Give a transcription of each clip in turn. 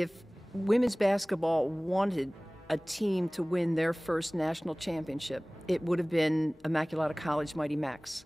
if women's basketball wanted a team to win their first national championship, it would have been Immaculata College Mighty Macs.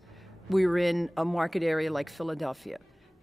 We were in a market area like Philadelphia.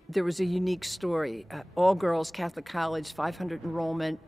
There was a unique story. Uh, all girls Catholic college, 500 enrollment,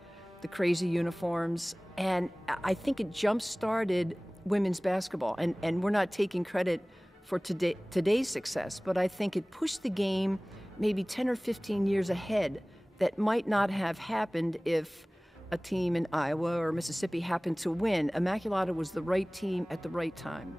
the crazy uniforms, and I think it jump started women's basketball. And, and we're not taking credit for today, today's success, but I think it pushed the game maybe 10 or 15 years ahead that might not have happened if a team in Iowa or Mississippi happened to win. Immaculata was the right team at the right time.